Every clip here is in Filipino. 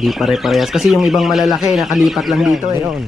Hindi pare-parehas. Kasi yung ibang malalaki, nakalipat lang dito eh. Ayun.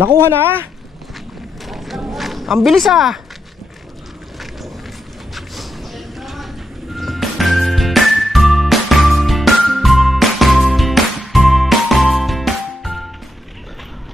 Nakuha na? Ang bilis ah!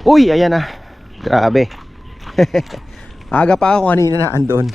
Uy, ayan na. Grabe. Aga pa ako kanina na andun.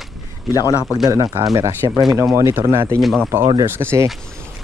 Hindi ako nakapagdala ng camera. Siyempre, minomonitor natin yung mga pa-orders kasi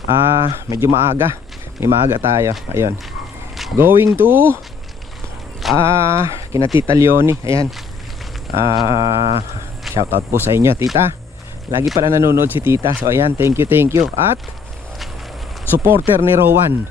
ah medyo maaga. May maaga tayo. Ayun. Going to ah kina Tita Leonie. Ayan. Ah shout out po sa inyo, Tita. Lagi pala nanonood si Tita. So ayan, thank you, thank you. At supporter ni Rowan.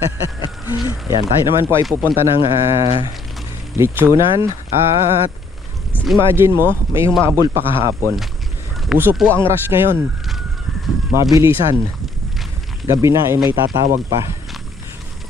Ayan, tayo naman po ay pupunta ng ah, Lechonan at imagine mo, may humabol pa kahapon. Uso po ang rush ngayon. Mabilisan. Gabi na ay may tatawag pa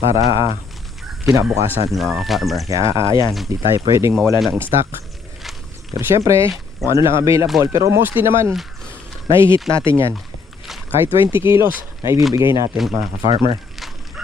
para ah, kinabukasan mga farmer. Kaya ah, ayan, hindi tayo pwedeng mawala ng stock. Pero syempre, kung ano lang available. Pero mostly naman, nahihit natin yan. Kahit 20 kilos, naibibigay natin mga farmer.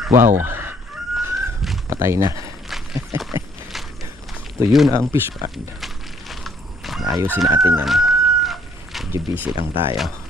Wow. Patay na. Tuyo na ang fish pond. Ayusin natin yan. Medyo busy lang tayo.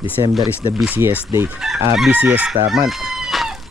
December is the busiest day. Ah, busiest ah, month.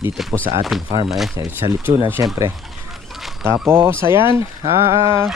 Dito po sa ating farm. Eh. Sa- Lechonan, syempre. Tapos, ayan. Ah,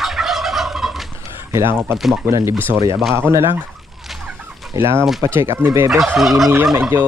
kailangan ko pang tumakbo ng Divisoria. Baka ako na lang. Kailangan magpa-check up ni Bebe. Si Nia medyo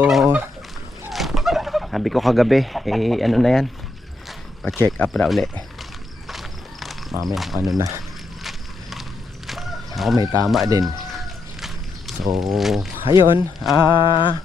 sabi ko kagabi, eh ano na yan? Pa-check up na uli. Mamaya ano na. Ako may tama din. So, ayun. Ah,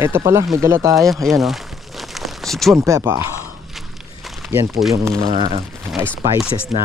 eto pala, may dala tayo. Ayan oh. Sichuan pepper. Yan po yung mga, mga spices na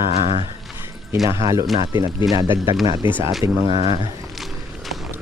hinahalo natin at dinadagdag natin sa ating mga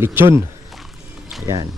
lechon. Ayan.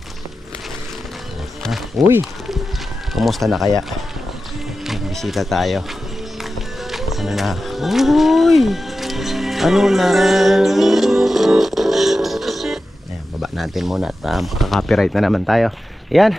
Ha? Uy! Kumusta na kaya? Bisita tayo. Ano na? Uy! Ano na? Ayan, baba natin muna at um, copyright na naman tayo. Ayan.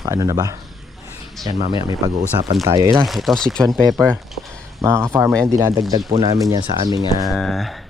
Paano na ba? Yan mamaya may pag-uusapan tayo. Ito, ito Sichuan pepper. Mga ka-farmer yan, dinadagdag po namin yan sa aming ah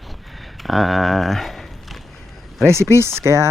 ah, recipes. Kaya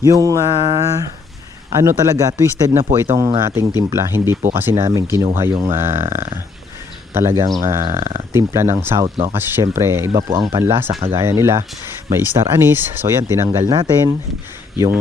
yung ah, ano talaga, twisted na po itong ating timpla. Hindi po kasi namin kinuha yung ah, talagang ah, timpla ng south no? Kasi syempre iba po ang panlasa kagaya nila. May star anise so yan tinanggal natin. Yung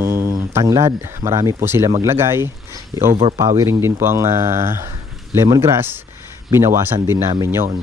tanglad marami po sila maglagay. I-overpowering din po ang ah, lemongrass. Binawasan din namin yon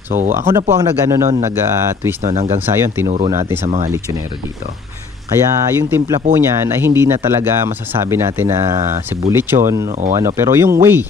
so ako na po ang nag ano nun, nag ah, twist nun. Hanggang sa yun tinuro natin sa mga lechonero dito. Kaya yung timpla po niyan ay hindi na talaga masasabi natin na Cebu lechon o ano. Pero yung way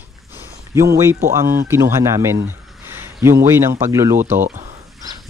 yung way po ang kinuha namin yung way ng pagluluto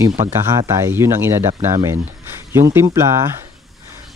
yung pagkakatay yun ang inadapt namin. Yung timpla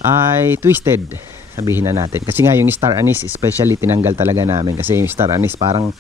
ay twisted sabihin na natin. Kasi nga yung star anise especially tinanggal talaga namin. Kasi yung star anise parang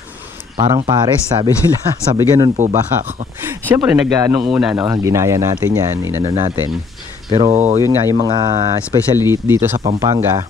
parang pares sabi nila. Sabi ganun po baka ako? Syempre nag nung una no ginaya natin yan inano natin. Pero yun nga yung mga especially dito sa Pampanga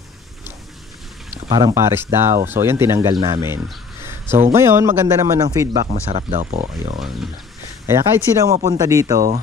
parang pares daw. So yun tinanggal namin So ngayon maganda naman ang feedback, masarap daw po. Ayun. Kaya kahit sino mapunta dito,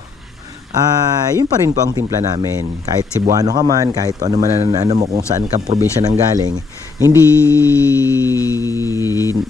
ah yun pa rin po ang timpla namin. Kahit Cebuano ka man, kahit ano man ang ano mo kung saan kang probinsya nang galing, hindi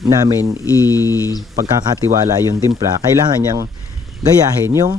namin ipagkakatiwala yung timpla. Kailangan niyang gayahin yung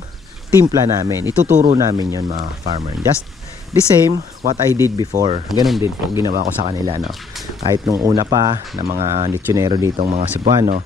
timpla namin. Ituturo namin yun mga farmer. Just the same what I did before. Ganun din po ginawa ko sa kanila no. Kahit nung una pa na mga lechonero ditong mga Cebuano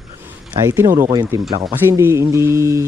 ay tinuro ko yung timpla ko kasi hindi hindi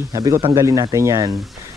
sabi ko tanggalin natin yan.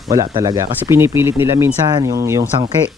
Wala talaga kasi pinipilit nila minsan yung yung sangke.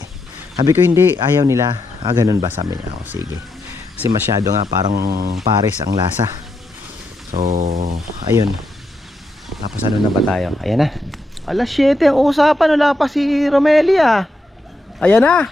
Sabi ko hindi, ayaw nila. Ah, ganun ba sabi niya? Oh, sige. Kasi masyado nga parang pares ang lasa. So, ayun. Tapos ano na ba tayo? Ayan na. Alas 7 ang usapan. Wala pa si Romelia. Ayan na.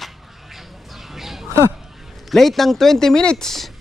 Ha! Late ng 20 minutes.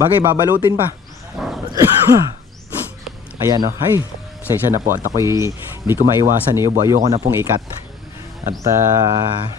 Bagay, babalutin pa. Ayan o. Ay, pasensya na po. At ako'y hindi ko maiwasan eh. Ayoko na pong ikat. At ah,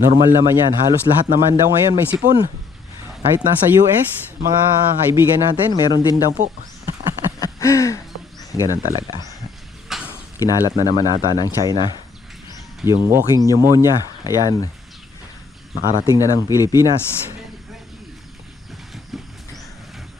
Normal naman yan. Halos lahat naman daw ngayon may sipon. Kahit nasa US, mga kaibigan natin, meron din daw po. Ganun talaga. Kinalat na naman ata ng China. Yung walking pneumonia. Ayan. Nakarating na ng Pilipinas.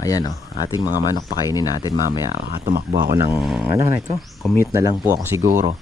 Ayan o, ating mga manok pakainin natin mamaya. Baka tumakbo ako ng, ano na ito? Commute na lang po ako siguro.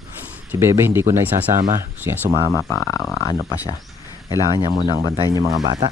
Si Bebe hindi ko na isasama. Siya sumama pa, ano pa siya. Kailangan niya munang bantayan yung mga bata.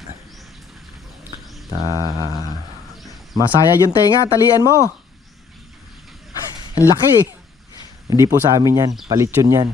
Ta Masaya yung tenga, talian mo. Ang laki. Hindi po sa amin yan, palitsyon yan.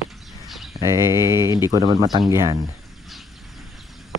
Eh, hindi ko naman matanggihan.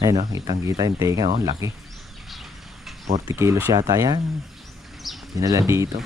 Ayun o, kitang kita yung tenga oh, laki. 40 kilos yata yan. Dinala dito.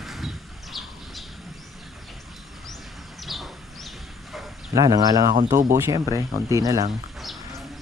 Wala na nga lang akong tubo, syempre. Konti na lang.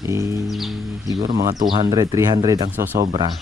Eh, siguro mga 200, 300 ang sosobra.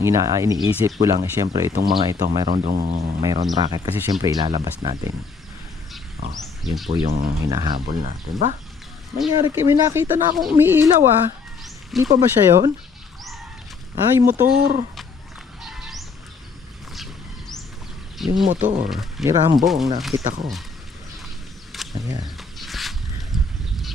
Ang ina iniisip ko lang, eh, syempre, itong mga ito, mayroon dong, mayroon racket. Kasi syempre, ilalabas natin. Oh, yun po yung hinahabol natin. Ba? Nangyari kayo, may nakita na akong umiilaw ah. Hindi pa ba siya yon? Ah, yung motor. Yung motor. Ni Rambo ang nakita ko. Ayan.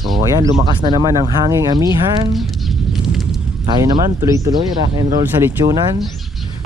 So, ayan, lumakas na naman ang hanging amihan. Tayo naman, tuloy-tuloy, rock and roll sa lechonan.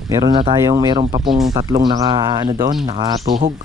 Meron na tayong, meron pa pong tatlong naka, ano doon, nakatuhog.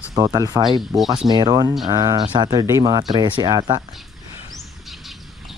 So, total 5. Bukas meron, ah, Saturday, mga 13 ata.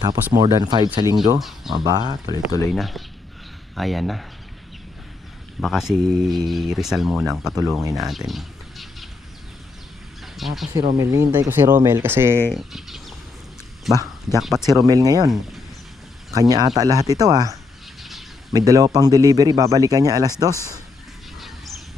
Tapos more than 5 sa linggo. Aba, tuloy-tuloy na. Ayan na. Baka si Rizal muna ang patulungin natin. Baka si Romel. Hinintay ko si Romel kasi ba, jackpot si Romel ngayon. Kanya ata lahat ito ah. May dalawa pang delivery, babalikan niya alas dos.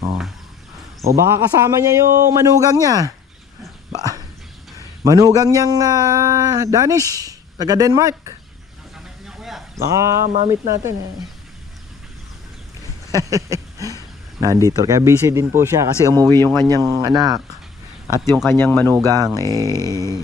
Oh. O baka kasama niya yung manugang niya. Ba manugang niyang ah, Danish, taga Denmark. Baka mamit natin eh. Nandito. Kaya busy din po siya kasi umuwi yung kanyang anak at yung kanyang manugang eh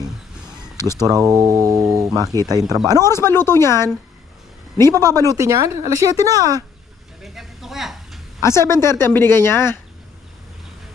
gusto raw makita yung trabaho. Anong oras ba luto niyan? Hindi pa babalutin yan? Alas 7 na. 7.30 to kuya. Ah, 7.30 ang binigay niya?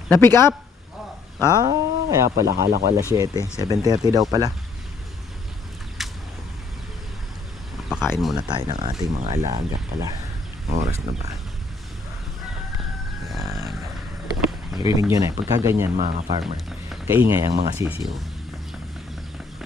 Na pick up? Ah, kaya pala. Kala ko alas 7. 7.30 daw pala. Pakain muna tayo ng ating mga alaga pala. Oras na ba? Yan. Narinig nyo na eh. Pagka ganyan mga farmer kaingay ang mga sisiw.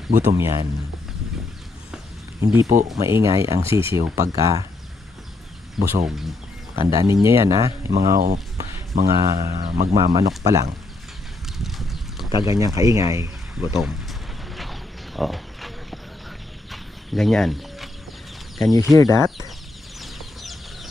Gutom yan. Hindi po maingay ang sisiw pagka busog. Tandaan ninyo yan ha. Yung mga mga magmamanok pa lang. Pagka ganyan kaingay, gutom. Oh. Ganyan. Can you hear that?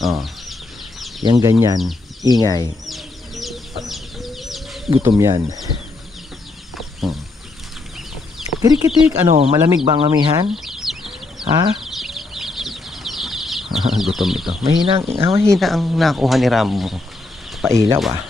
Oh. Yang ganyan, ingay. Gutom yan. Hmm. Kirikitik, ano, malamig ba ang amihan? Ha? Gutom ito. Mahina, ang- ah, mahina ang nakuha ni Rambo. Pailaw ah.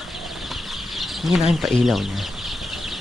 Mahina ang pailaw niya.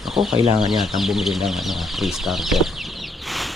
Ako, kailangan itang bumili ng ano, free starter.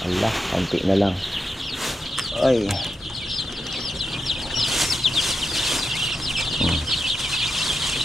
Allah, konti na lang. Ay. Hmm.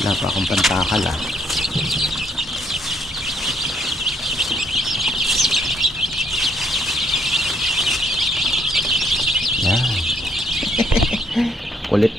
Wala pa akong pantakal ah. Kulit.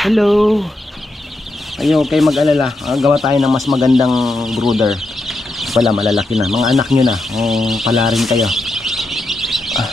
Hello. Ayun, huwag kayo mag-alala. Ah, gawa tayo ng mas magandang brooder. Wala, malalaki na. Mga anak nyo na. Kung pala rin kayo. Ah.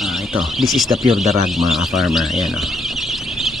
Ah, ito. This is the pure darag mga farmer. Ayan o.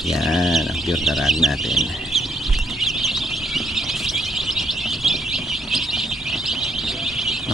Yan, ang pure darag natin.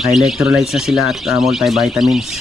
Naka-electrolytes na sila at uh, multivitamins.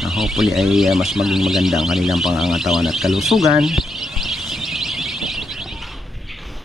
Na hopefully ay uh, mas maging maganda ang kanilang pangangatawan at kalusugan.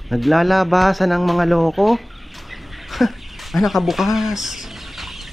Naglalabasan ang mga loko. ah, nakabukas.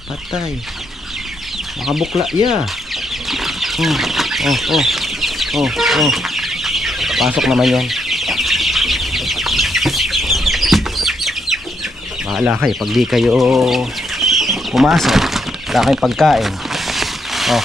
Patay. Nakabukla, yeah. Hmm. Oh, oh. Oh, oh. Pasok naman yan. Bahala kayo pag di kayo pumasok. Wala kayong pagkain. Oh.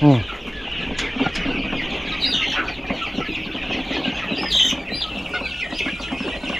Hmm.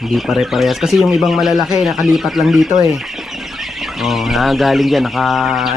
Hindi pare-parehas. Kasi yung ibang malalaki, nakalipat lang dito eh. Oh, nakagaling dyan. Naka,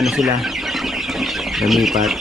ano sila. Lumipat.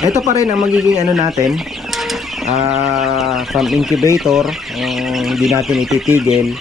Ito pa rin ang magiging ano natin. Ah, from incubator, ang hindi natin ititigil.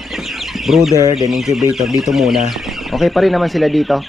Brooder, then incubator dito muna. Okay pa rin naman sila dito.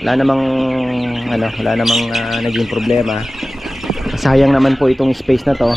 Wala namang ano, wala namang ah, naging problema sayang naman po itong space na to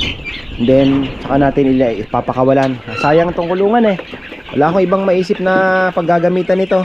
then saka natin ila ipapakawalan sayang itong kulungan eh wala akong ibang maisip na paggagamitan nito.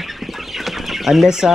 Unless sa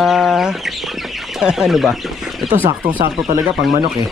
ano ba? Ito saktong sakto talaga pang manok eh.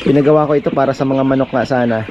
Pinagawa ko ito para sa mga manok nga sana.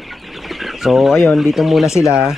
So ayun dito muna sila.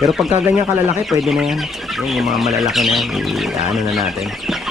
Pero pagka ganyan kalalaki pwede na yan. Yun, yung mga malalaki na yan i- ano na natin.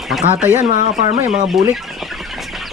Nakatay yan mga ka-farmer yung mga bulik.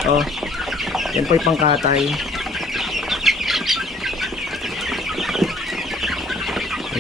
Oh yan po yung pangkatay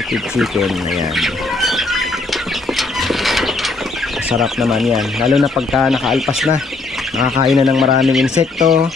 Native chicken, ayan. Sarap naman yan. Lalo na pagka nakaalpas na. Nakakain na ng maraming insekto.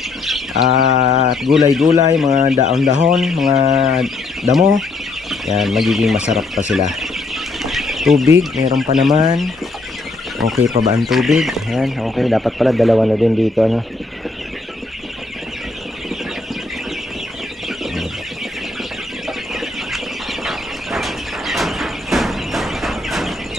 At gulay-gulay, mga daon-dahon, mga damo. Yan, magiging masarap pa sila. Tubig, meron pa naman. Okay pa ba ang tubig? Ayan, okay. Dapat pala dalawa na din dito. Ano?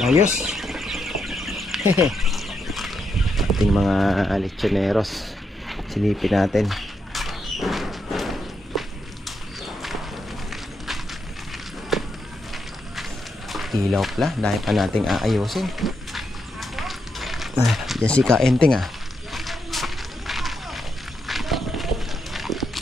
Ayos. Ating mga lechoneros. Silipin natin. Ilaw pala. Dahil pa nating aayusin. Ah, Jessica Enting ah.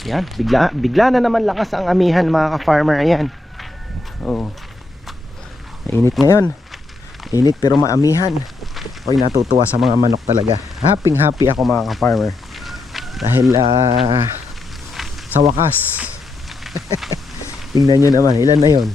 Yan, bigla, bigla na naman lakas ang amihan mga ka-farmer. Ayan. Oh. Mainit ngayon. Init pero maamihan. Ako'y natutuwa sa mga manok talaga. Happy happy ako mga ka-farmer. Dahil ah, sa wakas. Tingnan nyo naman, ilan na yon?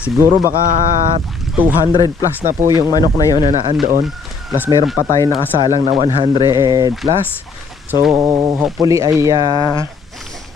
Siguro baka 200 plus na po yung manok na yon na naandoon. Plus meron pa tayo nakasalang na 100 plus. So hopefully ay ah,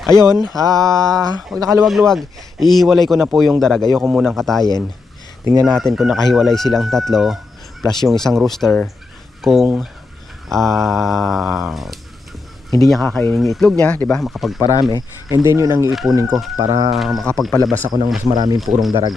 ayun, ah, wag nakaluwag-luwag. Ihiwalay ko na po yung darag. Ayoko munang katayin. Tingnan natin kung nakahiwalay silang tatlo plus yung isang rooster kung ah hindi niya kakainin yung itlog niya, 'di ba? Makapagparami. And then yun ang iipunin ko para makapagpalabas ako ng mas maraming purong darag.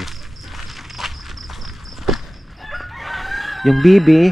Yung bibi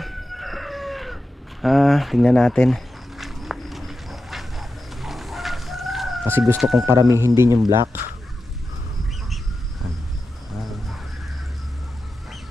ah tingnan natin. Kasi gusto kong paramihin din yung black.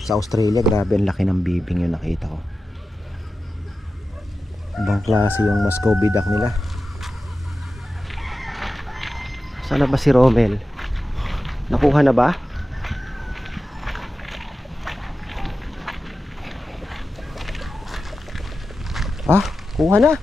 Sa Australia grabe ang laki ng bibing yung nakita ko. Ibang klase yung Muscovy duck nila. Sana ba si Romel? Nakuha na ba? Ah kuha na.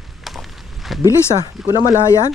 Bilis ah. Di ko na malayan.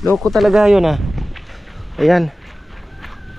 Loko talaga yun ah. Ayan.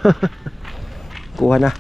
Kuha na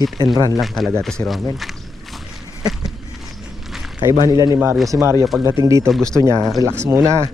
hit and run lang talaga to si Romel kaiba nila ni Mario. Si Mario pagdating dito gusto niya relax muna.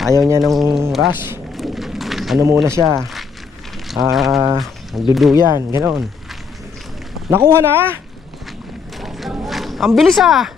Ayaw niya ng rush. Ano muna siya? Ah magduduyan ganoon. Nakuha na? Ang bilis ah!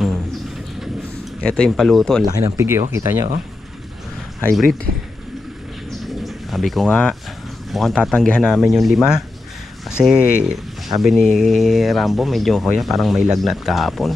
Hmm. ito yung paluto. Ang laki ng pigi oh. Kita nyo oh. Hybrid sabi ko nga mukhang tatanggihan namin yung lima kasi sabi ni Rambo medyo hoya parang may lagnat kahapon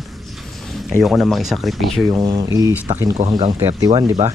ayoko namang isakripisyo yung i-stackin ko hanggang 31 di ba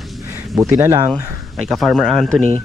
buti na lang kay ka Farmer Anthony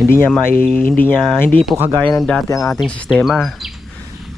Hindi niya mai hindi niya hindi po kagaya ng dati ang ating sistema.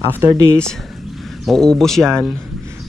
After this, mauubos 'yan.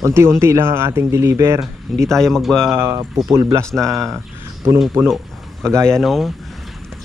Unti-unti lang ang ating deliver. Hindi tayo mag uh, blast na punong-puno kagaya nung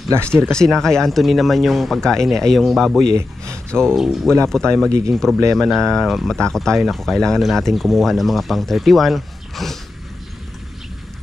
last year. Kasi na kay Anthony naman yung pagkain eh ay yung baboy eh. So wala po tayo magiging problema na matakot tayo. Na kung kailangan na natin kumuha ng mga pang 31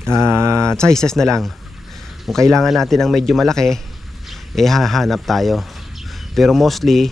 ah sizes na lang. Kung kailangan natin ng medyo malaki eh hahanap tayo. Pero mostly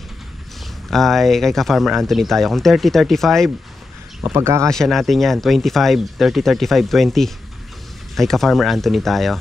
ay kay ka Farmer Anthony tayo. Kung 30 35 mapagkakasya natin yan. 25 30 35 20 kay ka Farmer Anthony tayo.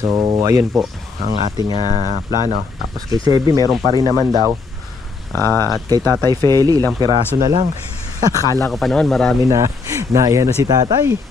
So ayun po ang ating ah, plano tapos kay Sebi meron pa rin naman daw Ah, at kay Tatay Feli ilang piraso na lang akala ko pa naman marami na na na si Tatay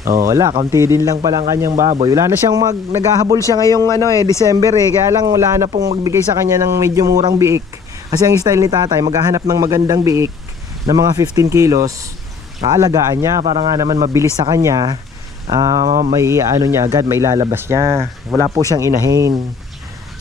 Oh, wala, kaunti din lang pala ang kanyang baboy. Wala na siyang mag naghahabol siya ngayong ano eh, December eh. Kaya lang wala na pong magbigay sa kanya ng medyo murang biik. Kasi ang style ni Tatay, maghahanap ng magandang biik na mga 15 kilos. Kaalagaan niya para nga naman mabilis sa kanya. Ah, may ano niya agad, may ilalabas niya. Wala po siyang inahin.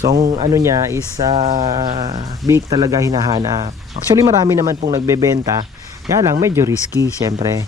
So ang ano niya is uh, biik talaga hinahanap. Actually marami naman pong nagbebenta. Kaya lang medyo risky syempre.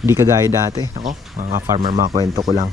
Hindi kagaya dati. Ako, mga farmer, mga kwento ko lang.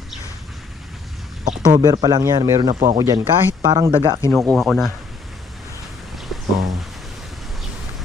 October pa lang yan, meron na po ako dyan. Kahit parang daga, kinukuha ko na. Oh.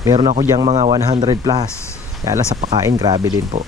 Meron ako dyan mga 100 plus. Kaya lang sa pakain, grabe din po.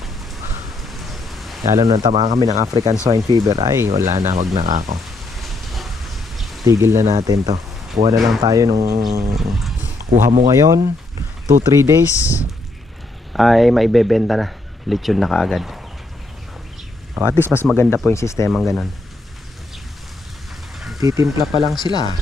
Lalo nang tamaan kami ng African swine fever, ay wala na, wag na ako. Tigil na natin to. Kuha na lang tayo nung kuha mo ngayon, 2-3 days, ay maibebenta na. Lechon na kaagad. O, at least mas maganda po yung sistema ganon titimpla pa lang sila.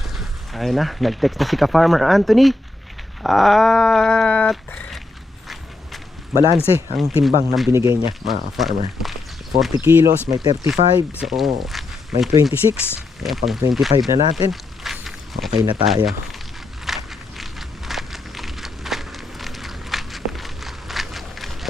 Ayun na nag-text na si ka-farmer Anthony. At balanse ang timbang ng binigay niya mga farmer 40 kilos may 35 so may 26 kaya pang 25 na natin okay na tayo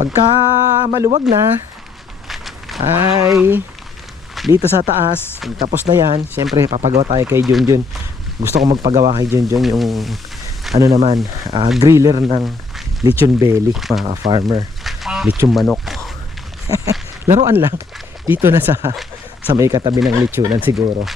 Pagka maluwag na ay dito sa taas, tapos na yan, syempre papagawa tayo kay Junjun. Gusto ko magpagawa kay Junjun yung ano naman, ah, griller ng lechon belly, mga farmer. Lechon manok. Laruan lang. Dito na sa sa may katabi ng lechonan siguro.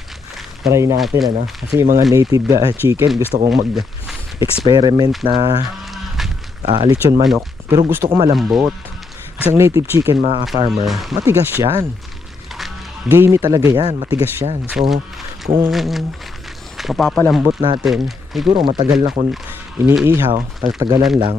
Try natin ano, kasi yung mga native ah, chicken gusto kong mag experiment na ah, lechon manok. Pero gusto ko malambot. Kasi ang native chicken mga farmer matigas yan. Gamey talaga yan. Matigas yan. So kung mapapalambot natin siguro matagal na kung iniihaw tatagalan lang.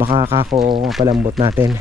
Baka kako mapalambot natin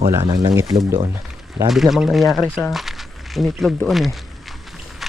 wala nang nangitlog doon. Labi namang nangyari sa initlog doon eh.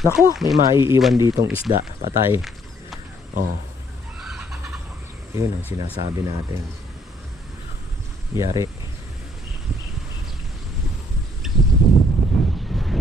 Nako may maiiwan ditong isda. Patay. Oh. Yun ang sinasabi natin. Yari.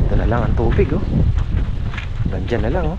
Ito na lang ang tubig oh. Nandyan na lang oh.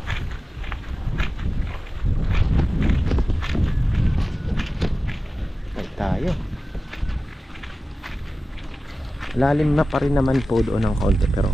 Ay tayo lalim na pa rin naman po doon ng konti pero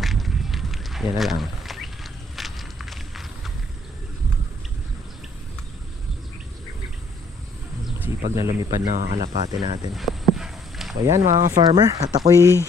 yan na lang. Sipag na lumipad na kalapate natin. So yan mga farmer at ako'y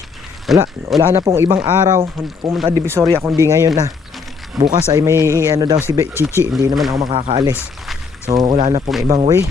wala, wala na pong ibang araw. Pumunta Divisoria kundi ngayon na. Bukas ay may ano daw si Chichi hindi naman ako makakaalis. So wala na pong ibang way.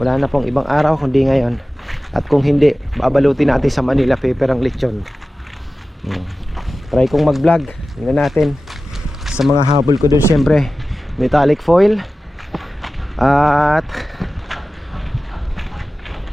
Wala na pong ibang araw kundi ngayon at kung hindi babalutin natin sa Manila paper ang lechon. Hmm. try kong mag vlog tingnan natin sa mga habol ko dun syempre. Metallic foil. At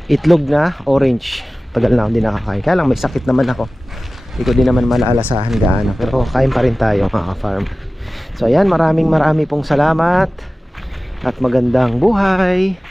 itlog na orange. Tagal na hindi nakakain. Kaya lang may sakit naman ako. Hindi ko din naman malaalasahan gaano. Pero kain pa rin tayo mga farm. So ayan maraming marami pong salamat. At magandang buhay